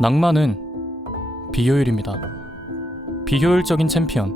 낭만은 비효율입니다. 비효율적인 챔피언,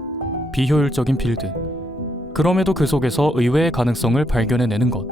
비효율적인 빌드. 그럼에도 그 속에서 의외의 가능성을 발견해내는 것.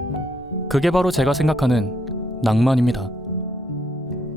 그게 바로 제가 생각하는 낭만입니다.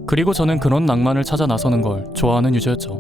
그리고 저는 그런 낭만을 찾아 나서는 걸 좋아하는 유저였죠.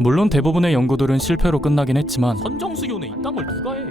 물론 대부분의 연구들은 실패로 끝나긴 했지만 선정수요는 이딴 걸 누가 해?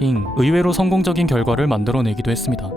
힝 의외로 성공적인 결과를 만들어내기도 했습니다.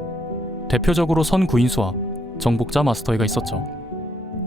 대표적으로 선 구인수와 정복자 마스터이가 있었죠.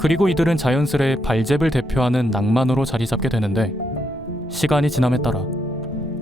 그리고 이들은 자연스레 발잽을 대표하는 낭만으로 자리 잡게 되는데 시간이 지남에 따라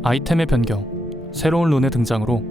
아이템의 변경, 새로운 룬의 등장으로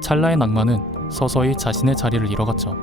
찰나의 낭만은 서서히 자신의 자리를 잃어갔죠.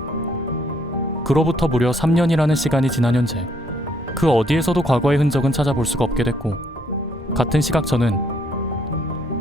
그로부터 무려 3년이라는 시간이 지난 현재 그 어디에서도 과거의 흔적은 찾아볼 수가 없게 됐고 같은 시각 저는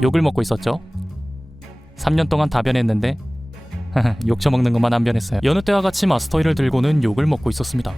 욕을 먹고 있었죠. 3년 동안 다 변했는데 욕 처먹는 것만 안 변했어요. 여느 때와 같이 마스터이를 들고는 욕을 먹고 있었습니다.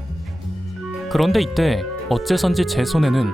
그런데 이때 어째선지 제 손에는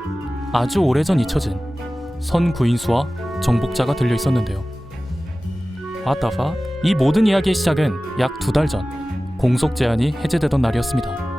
아주 오래전 잊혀진 선 구인수와 정복자가 들려 있었는데요. Fuck? 이 모든 이야기의 시작은 약 두 달 전 공속 제한이 해제되던 날이었습니다.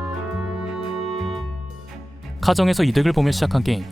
카정에서 이득을 보며 시작한 게임.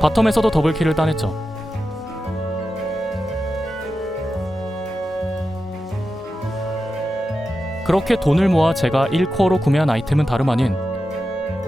바텀에서도 더블킬을 따냈죠. 그렇게 돈을 모아 제가 1코어로 구매한 아이템은 다름 아닌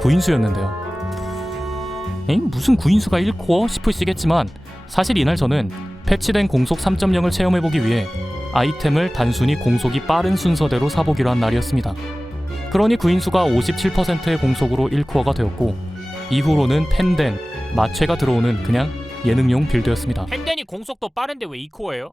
구인수였는데요. 엥? 무슨 구인수가 1코어 싶으시겠지만 사실 이날 저는 패치된 공속 3.0을 체험해보기 위해 아이템을 단순히 공속이 빠른 순서대로 사보기로 한 날이었습니다. 그러니 구인수가 57%의 공속으로 1코어가 되었고 이후로는 펜덴, 마체가 들어오는 그냥 예능용 빌드였습니다. 펜덴이 공속도 빠른데 왜 2코어예요?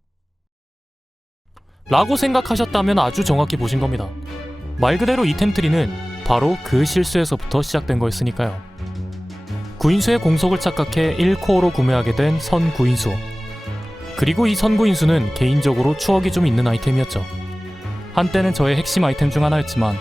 라고 생각하셨다면 아주 정확히 보신 겁니다. 말 그대로 이템 트리는 바로 그 실수에서부터 시작된 거였으니까요. 구인수의 공속을 착각해 1코어로 구매하게 된 선구인수. 그리고 이 선구인수는 개인적으로 추억이 좀 있는 아이템이었죠. 한때는 저의 핵심 아이템 중 하나였지만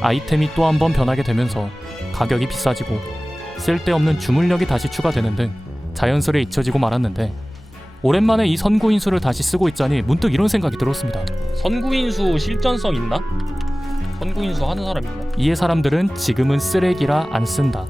아이템이 또 한 번 변하게 되면서 가격이 비싸지고 쓸데없는 주물력이 다시 추가되는 등 자연스레 잊혀지고 말았는데 오랜만에 이 선구인수를 다시 쓰고 있자니 문득 이런 생각이 들었습니다. 선구인수 실전성 있나? 선구인수 하는 사람 있나? 이에 사람들은 지금은 쓰레기라 안 쓴다.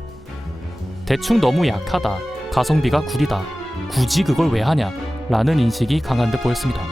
대충 너무 약하다. 가성비가 구리다. 굳이 그걸 왜 하냐? 라는 인식이 강한 듯 보였습니다.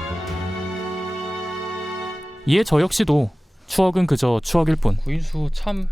이에 저 역시도 추억은 그저 추억일 뿐 구인수 참...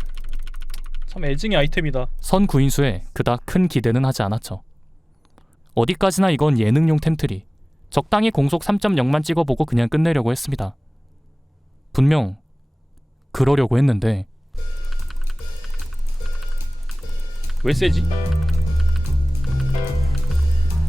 참 애증의 아이템이다 선 구인수에 그닥 큰 기대는 하지 않았죠. 어디까지나 이건 예능용 템트리. 적당히 공속 3.0만 찍어보고 그냥 끝내려고 했습니다. 분명 그러려고 했는데 왜 세지?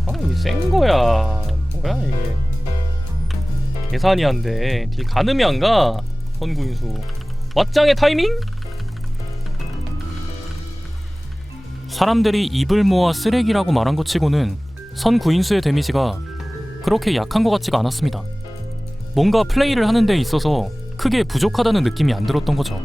아 이게 센 거야 뭐야 이게 계산이 안돼 딜 가늠이 안가 선구인수 맞짱의 타이밍? 사람들이 입을 모아 쓰레기라고 말한 것 치고는 선 구인수의 데미지가 그렇게 약한 것 같지가 않았습니다. 뭔가 플레이를 하는 데 있어서 크게 부족하다는 느낌이 안 들었던 거죠.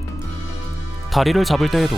다리를 잡을 때에도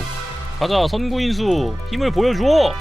가자 선구인수 힘을 보여줘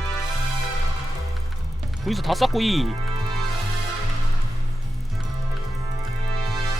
구인수 다 쌌고 이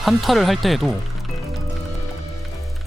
한타를 할 때에도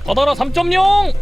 받아라 3.0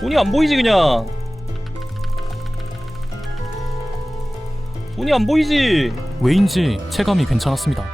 손이 안 보이지 그냥 손이 안 보이지 왜인지 체감이 괜찮았습니다.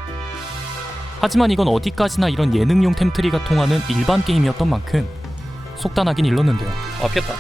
하지만 이건 어디까지나 이런 예능용 템트리가 통하는 일반 게임이었던 만큼 속단하긴 일렀는데요. 아 피했다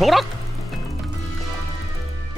벼락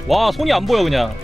와 손이 안 보여 그냥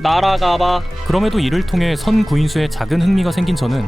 날아가봐 그럼에도 이를 통해 선 구인수에 작은 흥미가 생긴 저는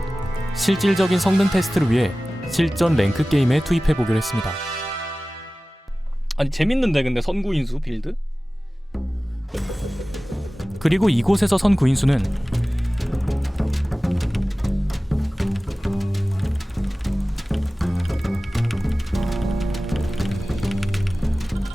실질적인 성능 테스트를 위해 실전 랭크 게임에 투입해 보기로 했습니다. 아니 재밌는데 근데 선구인수 빌드 그리고 이곳에서 선 구인수는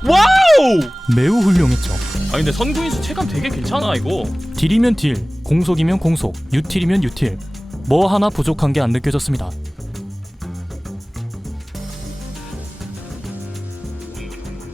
와우 매우 훌륭했죠. 아니 근데 선구인수 체감 되게 괜찮아 이거 딜이면 딜, 공속이면 공속, 유틸이면 유틸. 뭐 하나 부족한 게 안 느껴졌습니다.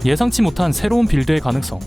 예상치 못한 새로운 빌드의 가능성.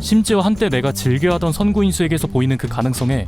심지어 한때 내가 즐겨하던 선구인수에게서 보이는 그 가능성에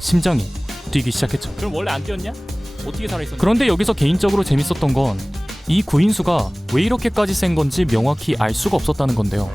심장이 뛰기 시작했죠. 그럼 원래 안 뛰었냐? 어떻게 살아있었냐? 그런데 여기서 개인적으로 재밌었던 건 이 구인수가 왜 이렇게까지 센 건지 명확히 알 수가 없었다는 건데요.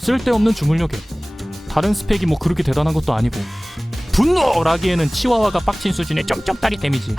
쓸데없는 주물력에 다른 스펙이 뭐 그렇게 대단한 것도 아니고 분노라기에는 치와와가 빡친 수준의 점점다리 데미지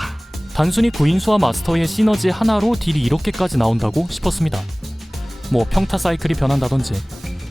단순히 구인수와 마스터의 시너지 하나로 딜이 이렇게까지 나온다고 싶었습니다. 뭐 평타 사이클이 변한다든지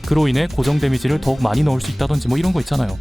그로 인해 고정 데미지를 더욱 많이 넣을 수 있다든지 뭐 이런 거 있잖아요.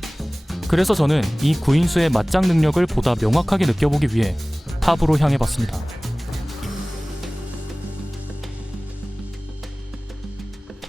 그래서 저는 이 구인수의 맞짱 능력을 보다 명확하게 느껴보기 위해 탑으로 향해 봤습니다.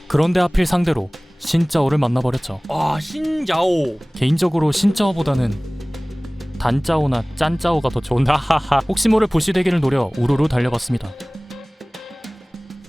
그런데 하필 상대로 신짜오를 만나버렸죠. 아 신자오 개인적으로 신짜오보다는 단짜오나 짠짜오가 더 좋은다. 하하. 혹시 모를 부시 대기를 노려 우르르 달려봤습니다.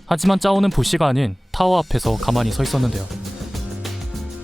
하지만 짜오는 부시가 아닌 타워 앞에서 가만히 서 있었는데요.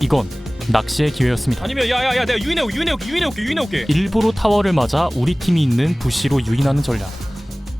이건 낚시의 기회였습니다. 아니면 야야야 내가 유인해 올게 유인해 올게 유인해 올게 유인해 올게 일부러 타워를 맞아 우리 팀이 있는 부시로 유인하는 전략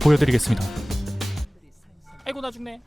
보여드리겠습니다. 아이고 나 죽네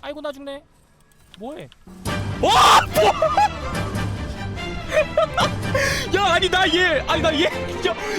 아이고 나 죽네 뭐해 야 아니 나 얘 아니 나얘이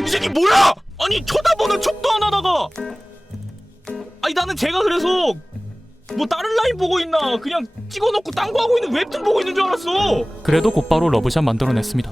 새끼 뭐야? 아니 쳐다보는 척도 안 하다가. 아니 나는 제가 그래서 뭐 다른 라인 보고 있나? 그냥 찍어놓고 딴 거 하고 있는 웹툰 보고 있는 줄 알았어. 그래도 곧바로 러브샷 만들어냈습니다.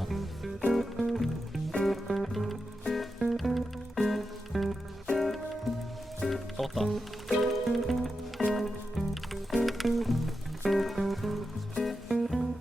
잡았다.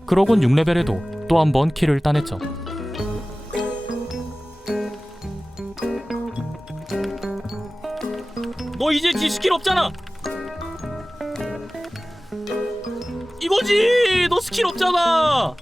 그러곤 6레벨에도 또 한번 킬을 따냈죠. 너 이제 지 스킬 없잖아. 이거지! 너 스킬 없잖아.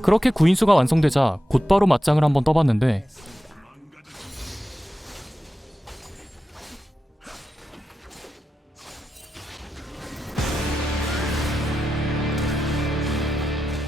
그렇게 구인수가 완성되자 곧바로 맞짱을 한번 떠봤는데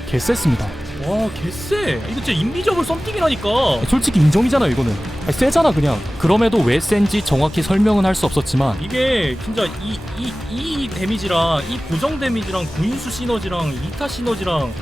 개셌습니다. 와 개쎄 이거 진짜 인비저블 썸띵이라니까 솔직히 인정이잖아 이거는. 아니, 세잖아 그냥. 그럼에도 왜 센지 정확히 설명은 할 수 없었지만 이게 진짜 이 이 이 데미지랑 이 고정 데미지랑 구인수 시너지랑 이타 시너지랑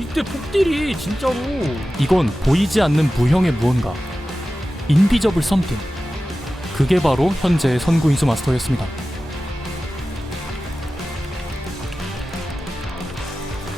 이때 폭딜이 진짜로 이건 보이지 않는 무형의 무언가. 인비저블 썸띵. 그게 바로 현재의 선구인수 마스터였습니다.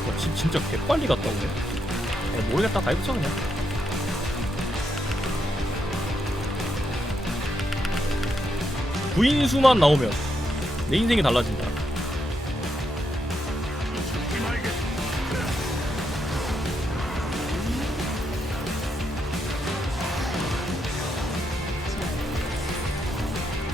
와, 진, 진짜 개빨리 갔다 오네 야, 모르겠다 다 해보자 그냥. 구인수만 나오면 내 인생이 달라진다.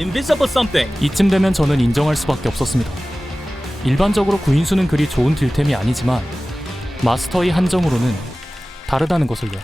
Invisible something. 이쯤 되면 저는 인정할 수밖에 없었습니다. 일반적으로 구인수는 그리 좋은 딜템이 아니지만 마스터의 한정으로는 다르다는 것을요.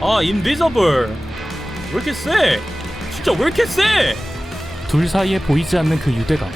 아 인비저블 왜 이렇게 세? 진짜 왜 이렇게 세? 둘 사이에 보이지 않는 그 유대감.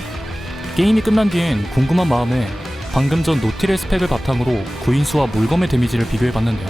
게임이 끝난 뒤엔 궁금한 마음에 방금 전 노틸의 스펙을 바탕으로 구인수와 물검의 데미지를 비교해봤는데요.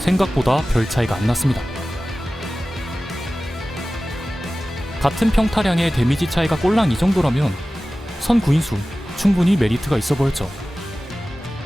생각보다 별 차이가 안 났습니다. 같은 평타량의 데미지 차이가 꼴랑 이 정도라면 선 구인수 충분히 메리트가 있어 보였죠.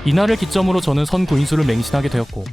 이날을 기점으로 저는 선 구인수를 맹신하게 되었고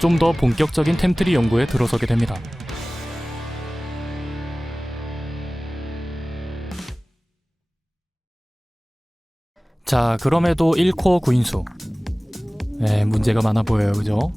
좀 더 본격적인 템트리 연구에 들어서게 됩니다. 자, 그럼에도 1코어 구인수. 에, 문제가 많아 보여요, 그죠?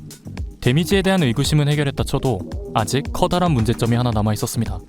데미지에 대한 의구심은 해결했다 쳐도 아직 커다란 문제점이 하나 남아 있었습니다.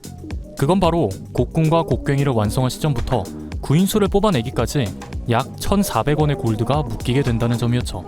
그건 바로 곡궁과 곡괭이를 완성한 시점부터 구인수를 뽑아내기까지 약 1,400원의 골드가 묶이게 된다는 점이었죠.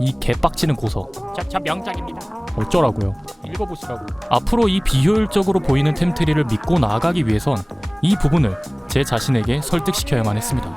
이 개빡치는 고서. 참 명작입니다 어쩌라고요? 읽어보시라고 앞으로 이 비효율적으로 보이는 템트리를 믿고 나아가기 위해선 이 부분을 제 자신에게 설득시켜야만 했습니다.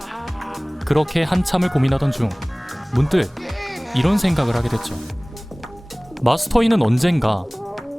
그렇게 한참을 고민하던 중 문득 이런 생각을 하게 됐죠. 마스터이는 언젠가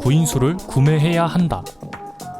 구인수를 구매해야 한다.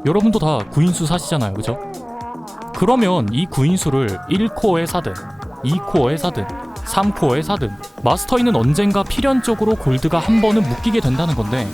여러분도 다 구인수 사시잖아요, 그죠? 그러면 이 구인수를 1코어에 사든 2코어에 사든 3코어에 사든 마스터이는 언젠가 필연적으로 골드가 한 번은 묶이게 된다는 건데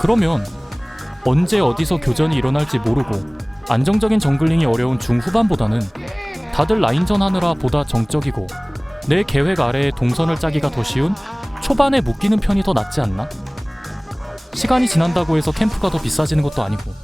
그러면 언제 어디서 교전이 일어날지 모르고 안정적인 정글링이 어려운 중후반보다는 다들 라인전 하느라 보다 정적이고 내 계획 아래에 동선을 짜기가 더 쉬운 초반에 묶이는 편이 더 낫지 않나? 시간이 지난다고 해서 캠프가 더 비싸지는 것도 아니고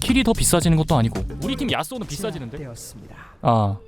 킬이 더 비싸지는 것도 아니고 우리 팀 야쏘는 비싸지는데? 되었습니다. 아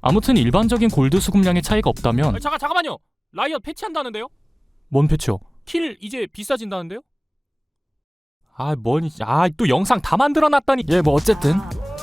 아무튼 일반적인 골드 수급량의 차이가 없다면 잠깐 잠깐만요. 라이엇 패치한다는데요? 뭔 패치요? 킬 이제 비싸진다는데요? 아, 뭔, 아, 또 영상 다 만들어놨다니. 예, 뭐 어쨌든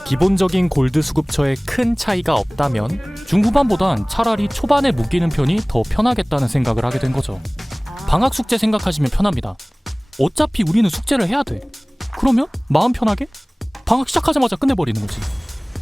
기본적인 골드 수급처에 큰 차이가 없다면 중후반보단 차라리 초반에 묶이는 편이 더 편하겠다는 생각을 하게 된 거죠. 방학 숙제 생각하시면 편합니다. 어차피 우리는 숙제를 해야 돼. 그러면 마음 편하게 방학 시작하자마자 끝내버리는 거지.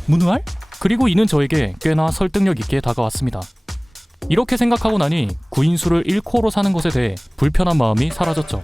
무능할? 그리고 이는 저에게 꽤나 설득력 있게 다가왔습니다. 이렇게 생각하고 나니 구인수를 1코어로 사는 것에 대해 불편한 마음이 사라졌죠.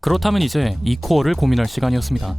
그렇다면 이제 이 코어를 고민할 시간이었습니다.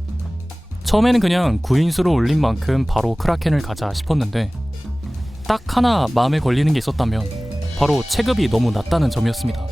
처음에는 그냥 구인수를 올린 만큼 바로 크라켄을 가자 싶었는데 딱 하나 마음에 걸리는 게 있었다면 바로 체급이 너무 낮다는 점이었습니다.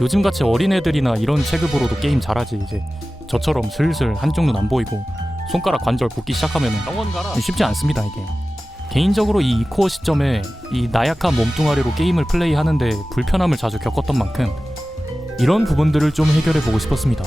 요즘같이 어린애들이나 이런 체급으로도 게임 잘하지 이제 저처럼 슬슬 한쪽 눈 안 보이고 손가락 관절 붓기 시작하면 병원 가라. 쉽지 않습니다 이게. 개인적으로 이 2코어 시점에 이 나약한 몸뚱아리로 게임을 플레이하는데 불편함을 자주 겪었던 만큼 이런 부분들을 좀 해결해 보고 싶었습니다.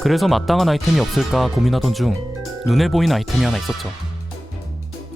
그래서 마땅한 아이템이 없을까 고민하던 중 눈에 보인 아이템이 하나 있었죠.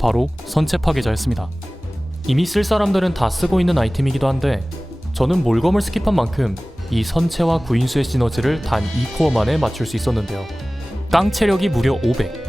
바로 선체 파괴자였습니다. 이미 쓸 사람들은 다 쓰고 있는 아이템이기도 한데 저는 몰검을 스킵한 만큼 이 선체와 구인수의 시너지를 단 2코어 만에 맞출 수 있었는데요. 깡 체력이 무려 500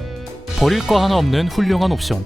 버릴 거 하나 없는 훌륭한 옵션.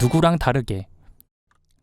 누구랑 다르게.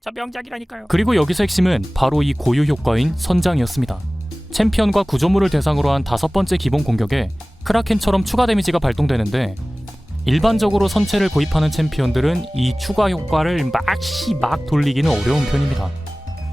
저 명작이라니까요. 그리고 여기서 핵심은 바로 이 고유 효과인 선장이었습니다. 챔피언과 구조물을 대상으로 한 다섯 번째 기본 공격에 크라켄처럼 추가 데미지가 발동되는데 일반적으로 선체를 구입하는 챔피언들은 이 추가 효과를 막시 막 돌리기는 어려운 편입니다.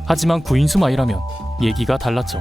하지만 구인수 마이라면 얘기가 달랐죠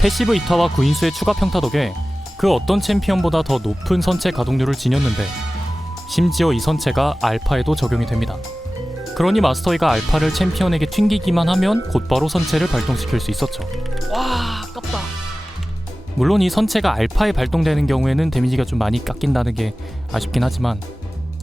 패시브 이타와 구인수의 추가 평타 덕에 그 어떤 챔피언보다 더 높은 선체 가동률을 지녔는데 심지어 이 선체가 알파에도 적용이 됩니다. 그러니 마스터이가 알파를 챔피언에게 튕기기만 하면 곧바로 선체를 발동시킬 수 있었죠. 와 아깝다. 물론 이 선체가 알파에 발동되는 경우에는 데미지가 좀 많이 깎인다는 게 아쉽긴 하지만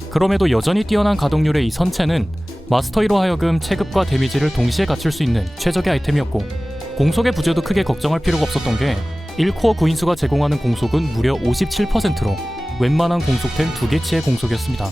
그럼에도 여전히 뛰어난 가동률의 이 선체는 마스터이로 하여금 체급과 데미지를 동시에 갖출 수 있는 최적의 아이템이었고 공속의 부재도 크게 걱정할 필요가 없었던 게 1코어 구인수가 제공하는 공속은 무려 57%로 웬만한 공속템 두 개치의 공속이었습니다.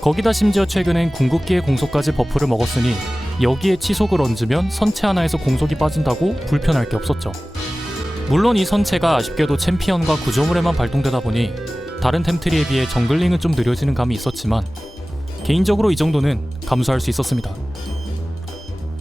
거기다 심지어 최근엔 궁극기의 공속까지 버프를 먹었으니 여기에 치속을 얹으면 선체 하나에서 공속이 빠진다고 불편할 게 없었죠. 물론 이 선체가 아쉽게도 챔피언과 구조물에만 발동되다 보니 다른 템트리에 비해 정글링은 좀 느려지는 감이 있었지만 개인적으로 이 정도는 감수할 수 있었습니다.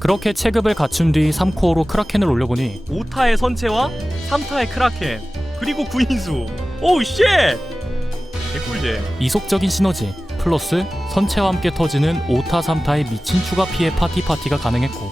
그렇게 체급을 갖춘 뒤 3코어로 크라켄을 올려보니 5타의 선체와 3타의 크라켄 그리고 구인수 오우 쉣 개꿀잼 이속적인 시너지 플러스 선체와 함께 터지는 5타 3타의 미친 추가 피해 파티 파티가 가능했고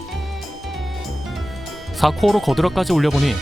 4코어로 거드라까지 올려보니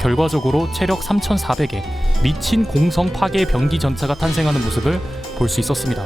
결과적으로 체력 3400에 미친 공성 파괴 병기 전차가 탄생하는 모습을 볼 수 있었습니다.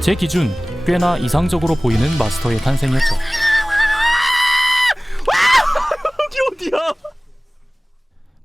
제 기준 꽤나 이상적으로 보이는 마스터의 탄생이었죠. 여기 어디야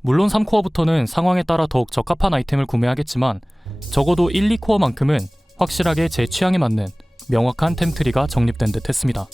물론 3코어부터는 상황에 따라 더욱 적합한 아이템을 구매하겠지만 적어도 1, 2코어만큼은 확실하게 제 취향에 맞는 명확한 템트리가 정립된 듯 했습니다.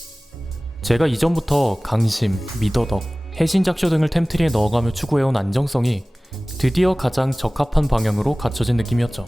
제가 이전부터 강심, 미더덕, 해신작쇼 등을 템트리에 넣어가며 추구해온 안정성이 드디어 가장 적합한 방향으로 갖춰진 느낌이었죠.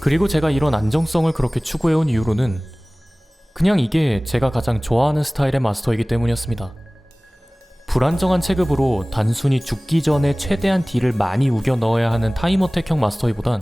그리고 제가 이런 안정성을 그렇게 추구해온 이유로는 그냥 이게 제가 가장 좋아하는 스타일의 마스터이기 때문이었습니다. 불안정한 체급으로 단순히 죽기 전에 최대한 딜을 많이 우겨 넣어야 하는 타임어택형 마스터이보단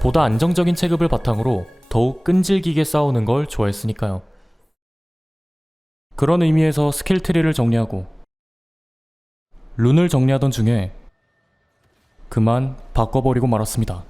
보다 안정적인 체급을 바탕으로 더욱 끈질기게 싸우는 걸 좋아했으니까요. 그런 의미에서 스킬 트리를 정리하고 룬을 정리하던 중에 그만 바꿔버리고 말았습니다.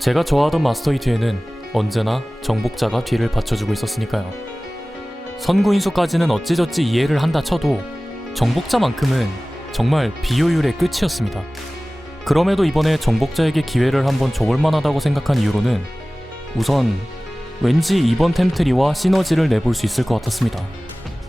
제가 좋아하던 마스터이 뒤에는 언제나 정복자가 뒤를 받쳐주고 있었으니까요. 선구인수까지는 어찌저찌 이해를 한다 쳐도 정복자만큼은 정말 비효율의 끝이었습니다. 그럼에도 이번에 정복자에게 기회를 한번 줘볼 만하다고 생각한 이유로는 우선 왠지 이번 템트리와 시너지를 내볼 수 있을 것 같았습니다.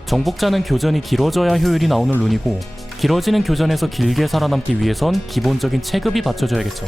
정복자는 교전이 길어져야 효율이 나오는 룬이고 길어지는 교전에서 길게 살아남기 위해선 기본적인 체급이 받쳐줘야겠죠.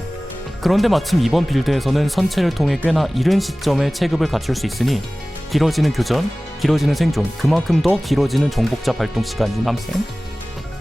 그런데 마침 이번 빌드에서는 선체를 통해 꽤나 이른 시점에 체급을 갖출 수 있으니 길어지는 교전, 길어지는 생존, 그만큼 더 길어지는 정복자 발동 시간 유남생.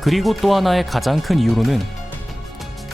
그리고 또 하나의 가장 큰 이유로는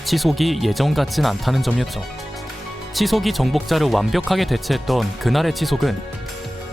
치속이 예전 같진 않다는 점이었죠. 치속이 정복자를 완벽하게 대체했던 그날의 치속은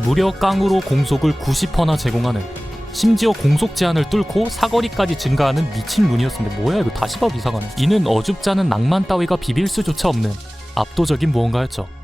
무려 깡으로 공속을 90%나 제공하는 심지어 공속 제한을 뚫고 사거리까지 증가하는 미친 룬이었습니다. 뭐야 이거 다시 봐도 이상하네. 이는 어줍잖은 낭만 따위가 비빌 수조차 없는 압도적인 무언가였죠.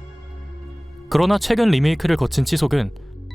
그러나 최근 리메이크를 거친 치속은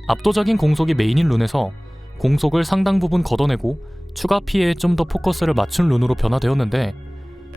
압도적인 공속이 메인인 룬에서 공속을 상당 부분 걷어내고 추가 피해에 좀 더 포커스를 맞춘 룬으로 변화되었는데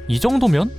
이 정도면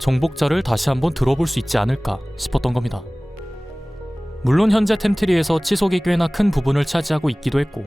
정복자를 다시 한번 들어볼 수 있지 않을까 싶었던 겁니다. 물론 현재 템트리에서 치속이 꽤나 큰 부분을 차지하고 있기도 했고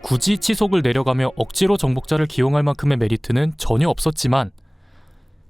굳이 치속을 내려가며 억지로 정복자를 기용할 만큼의 메리트는 전혀 없었지만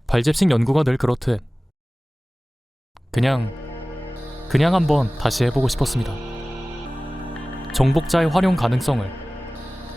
발잽식 연구가 늘 그렇듯 그냥 그냥 한번 다시 해보고 싶었습니다. 정복자의 활용 가능성을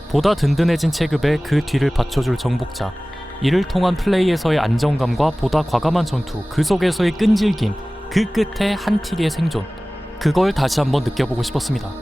보다 든든해진 체급에 그 뒤를 받쳐줄 정복자 이를 통한 플레이에서의 안정감과 보다 과감한 전투 그 속에서의 끈질김 그 끝에 한 틱의 생존 그걸 다시 한번 느껴보고 싶었습니다.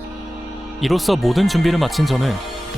이로써 모든 준비를 마친 저는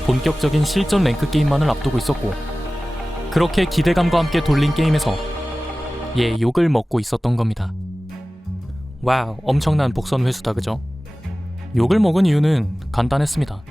본격적인 실전 랭크 게임만을 앞두고 있었고 그렇게 기대감과 함께 돌린 게임에서 예 욕을 먹고 있었던 겁니다. 와우 엄청난 복선 회수다 그죠? 욕을 먹은 이유는 간단했습니다.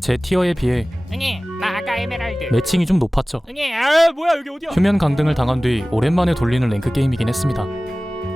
제 티어에 비해 응애 나 아까 에메랄드 매칭이 좀 높았죠. 응애 아 뭐야 여기 어디야 휴면 강등을 당한 뒤 오랜만에 돌리는 랭크 게임이긴 했습니다.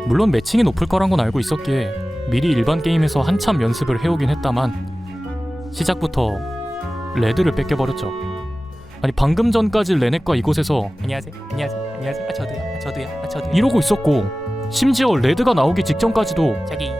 물론 매칭이 높을 거란 건 알고 있었기에 미리 일반 게임에서 한참 연습을 해오긴 했다만 시작부터 레드를 뺏겨버렸죠. 아니 방금 전까지 레넥과 이곳에서 안녕하세요 안녕하세요 안녕하세요 아 저도요 아 저도요 아 저도요 이러고 있었고 심지어 레드가 나오기 직전까지도 저기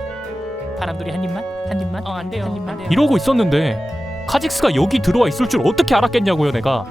바람돌이 한 입만? 한 입만? 어 안 돼요. 한 입만? 이러고 있었는데 카직스가 여기 들어와 있을 줄 어떻게 알았겠냐고요 내가.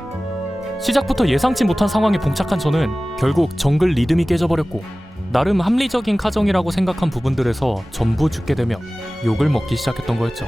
시작부터 예상치 못한 상황에 봉착한 저는 결국 정글 리듬이 깨져버렸고 나름 합리적인 카정이라고 생각한 부분들에서 전부 죽게 되며 욕을 먹기 시작했던 거였죠.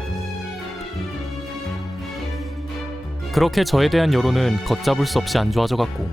그렇게 저에 대한 여론은 걷잡을 수 없이 안 좋아져 갔고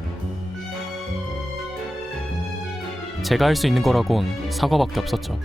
제가 할 수 있는 거라곤 사과밖에 없었죠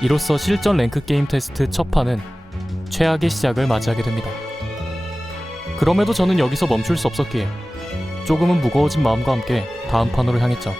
이로써 실전 랭크 게임 테스트 첫 판은 최악의 시작을 맞이하게 됩니다. 그럼에도 저는 여기서 멈출 수 없었기에 조금은 무거워진 마음과 함께 다음 판으로 향했죠.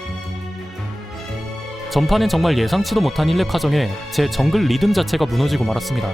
전판엔 정말 예상치도 못한 1렙 과정에 제 정글 리듬 자체가 무너지고 말았습니다.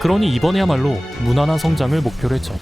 그러니 이번에야말로 무난한 성장을 목표로 했죠.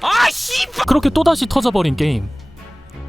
아씨 그렇게 또다시 터져버린 게임.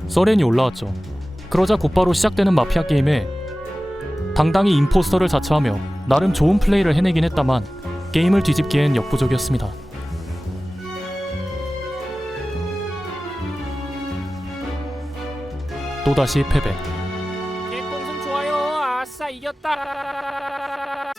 서렌이 올라왔죠. 그러자 곧바로 시작되는 마피아 게임에 당당히 임포스터를 자처하며 나름 좋은 플레이를 해내긴 했다만 게임을 뒤집기엔 역부족이었습니다. 또다시 패배. 개꽁승 좋아요 아싸 이겼다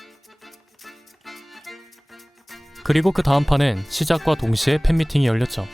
그리고 그 다음 판엔 시작과 동시에 팬미팅이 열렸죠.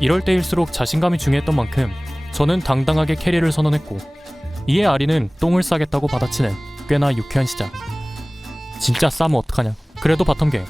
이럴 때일수록 자신감이 중요했던 만큼 저는 당당하게 캐리를 선언했고 이에 아리는 똥을 싸겠다고 받아치는 꽤나 유쾌한 시작. 진짜 싸면 어떡하냐. 그래도 바텀갱.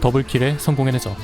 더블킬에 성공해내죠.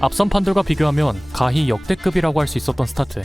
앞선 판들과 비교하면 가히 역대급이라고 할 수 있었던 스타트.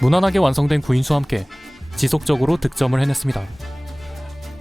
무난하게 완성된 구인수와 함께 지속적으로 득점을 해냈습니다.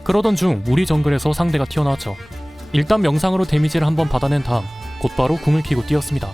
그러던 중 우리 정글에서 상대가 튀어나왔죠. 일단 명상으로 데미지를 한번 받아낸 다음 곧바로 궁을 키고 뛰었습니다.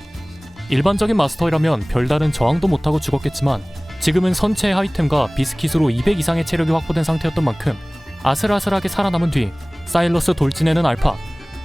일반적인 마스터이라면 별다른 저항도 못하고 죽었겠지만 지금은 선체의 아이템과 비스킷으로 200 이상의 체력이 확보된 상태였던 만큼 아슬아슬하게 살아남은 뒤 사일러스 돌진에는 알파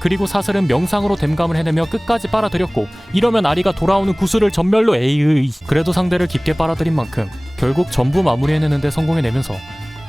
그리고 사슬은 명상으로 댐감을 해내며 끝까지 빨아들였고 이러면 아리가 돌아오는 구슬을 전멸로 에이의 그래도 상대를 깊게 빨아들인 만큼 결국 전부 마무리해내는데 성공해내면서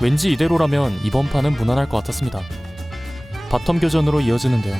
왠지 이대로라면 이번 판은 무난할 것 같았습니다. 바텀 교전으로 이어지는데요.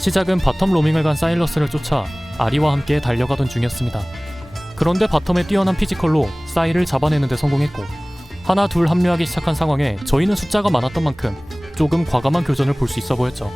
시작은 바텀 로밍을 간 사일러스를 쫓아 아리와 함께 달려가던 중이었습니다. 그런데 바텀의 뛰어난 피지컬로 사이를 잡아내는데 성공했고 하나 둘 합류하기 시작한 상황에 저희는 숫자가 많았던 만큼 조금 과감한 교전을 볼 수 있어 보였죠.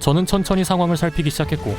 저는 천천히 상황을 살피기 시작했고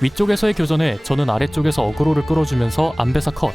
위쪽에서의 교전에 저는 아래쪽에서 어그로를 끌어주면서 안배사 컷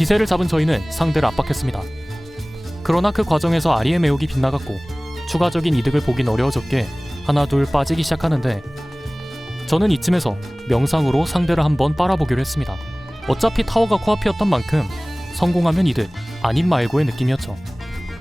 기세를 잡은 저희는 상대를 압박했습니다. 그러나 그 과정에서 아리의 매혹이 빗나갔고 추가적인 이득을 보긴 어려워졌기에 하나 둘 빠지기 시작하는데 저는 이쯤에서 명상으로 상대를 한번 빨아보기로 했습니다. 어차피 타워가 코앞이었던 만큼 성공하면 이득, 아님 말고의 느낌이었죠.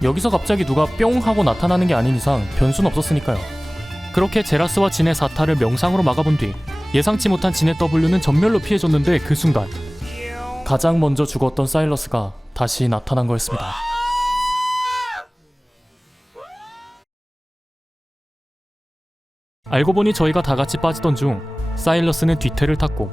여기서 갑자기 누가 뿅 하고 나타나는 게 아닌 이상 변수는 없었으니까요. 그렇게 제라스와 진의 사타를 명상으로 막아본 뒤 예상치 못한 진의 W는 전멸로 피해줬는데 그 순간 가장 먼저 죽었던 사일러스가 다시 나타난 거였습니다. 알고 보니 저희가 다 같이 빠지던 중 사일러스는 뒤태를 탔고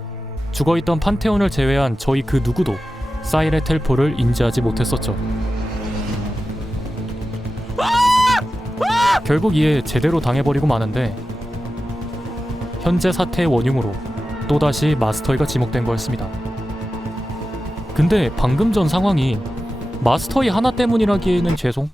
죽어있던 판테온을 제외한 저희 그 누구도 사일의 텔포를 인지하지 못했었죠. 결국 이에 제대로 당해버리고 마는데 현재 사태의 원흉으로 또다시 마스터이가 지목된 거였습니다. 근데 방금 전 상황이 마스터이 하나 때문이라기에는 죄송.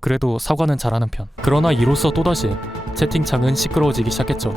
그래도 사과는 잘하는 편. 그러나 이로써 또다시 채팅창은 시끄러워지기 시작했죠.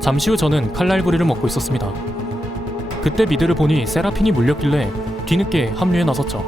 잠시 후 저는 칼날부리를 먹고 있었습니다. 그때 미드를 보니 세라핀이 물렸길래 뒤늦게 합류해 나섰죠.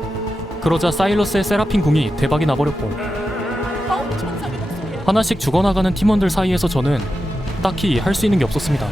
그러자 사일러스의 세라핀 궁이 대박이 나버렸고 하나씩 죽어나가는 팀원들 사이에서 저는 딱히 할 수 있는 게 없었습니다.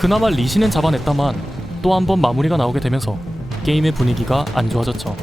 그나마 리시는 잡아냈다만 또 한 번 마무리가 나오게 되면서 게임의 분위기가 안 좋아졌죠.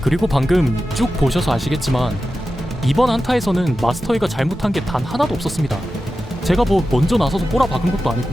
그리고 방금 쭉 보셔서 아시겠지만 이번 한타에서는 마스터이가 잘못한 게 단 하나도 없었습니다. 제가 뭐 먼저 나서서 꼬라 박은 것도 아니고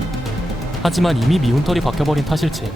하지만 이미 미운 털이 박혀버린 탓일지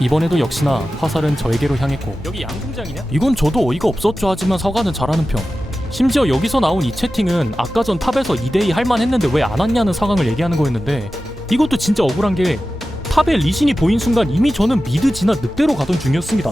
이번에도 역시나 화살은 저에게로 향했고 여기 양궁장이냐? 이건 저도 어이가 없었죠 하지만 서가는 잘하는 편 심지어 여기서 나온 이 채팅은 아까 전 탑에서 2대2 할만 했는데 왜 안 왔냐는 상황을 얘기하는 거였는데 이것도 진짜 억울한 게 탑에 리신이 보인 순간 이미 저는 미드 지나 늑대로 가던 중이었습니다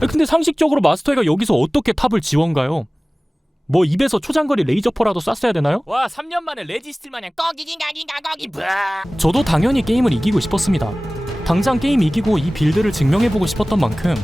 근데 상식적으로 마스터가 여기서 어떻게 탑을 지원가요? 뭐 입에서 초장거리 레이저포라도 쐈어야 되나요? 와 3년 만에 레지스틸 마냥 꺼기긴가 긴가 꺼기 브아 저도 당연히 게임을 이기고 싶었습니다. 당장 게임 이기고 이 빌드를 증명해보고 싶었던 만큼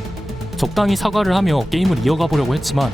적당히 사과를 하며 게임을 이어가 보려고 했지만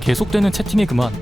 계속되는 채팅에 그만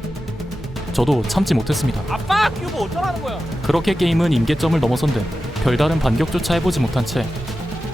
저도 참지 못했습니다. 아빠 큐브 어쩌라는 거야 그렇게 게임은 임계점을 넘어선 듯 별다른 반격조차 해보지 못한 채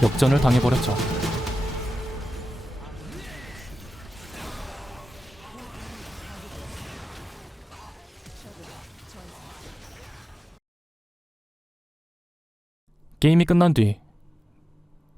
역전을 당해버렸죠. 게임이 끝난 뒤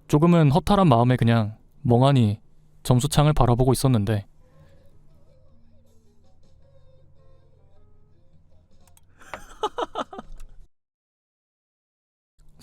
조금은 허탈한 마음에 그냥 멍하니 점수창을 바라보고 있었는데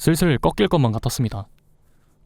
슬슬 꺾일 것만 같았습니다.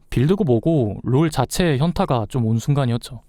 빌드고 뭐고 롤 자체의 현타가 좀 온 순간이었죠.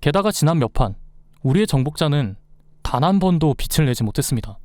게다가 지난 몇 판 우리의 정복자는 단 한 번도 빛을 내지 못했습니다.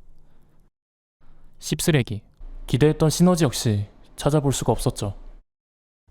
씹쓰레기 기대했던 시너지 역시 찾아볼 수가 없었죠.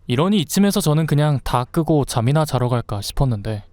이러니 이쯤에서 저는 그냥 다 끄고 잠이나 자러 갈까 싶었는데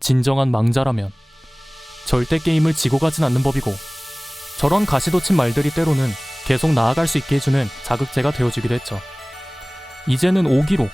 진정한 망자라면 절대 게임을 지고 가진 않는 법이고 저런 가시돋친 말들이 때로는 계속 나아갈 수 있게 해주는 자극제가 되어주기도 했죠. 이제는 5기로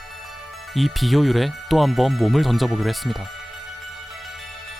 이 비효율에 또 한 번 몸을 던져보기로 했습니다.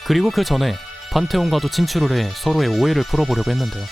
그리고 그 전에 판테온과도 친추를 해 서로의 오해를 풀어보려고 했는데요.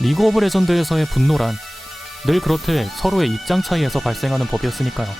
리그 오브 레전드에서의 분노란 늘 그렇듯 서로의 입장 차이에서 발생하는 법이었으니까요.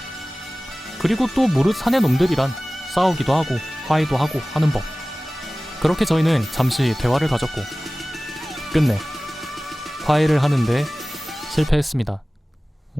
그리고 또 무릇 사내 놈들이란 싸우기도 하고 화해도 하고 하는 법. 그렇게 저희는 잠시 대화를 가졌고 끝내 화해를 하는데 실패했습니다.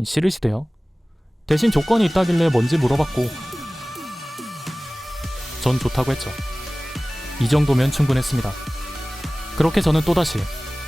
싫으시대요. 대신 조건이 있다길래 뭔지 물어봤고 전 좋다고 했죠. 이 정도면 충분했습니다. 그렇게 저는 또다시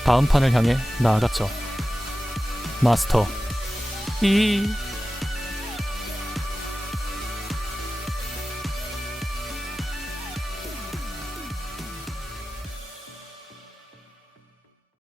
다음 판을 향해 나아갔죠. 마스터 이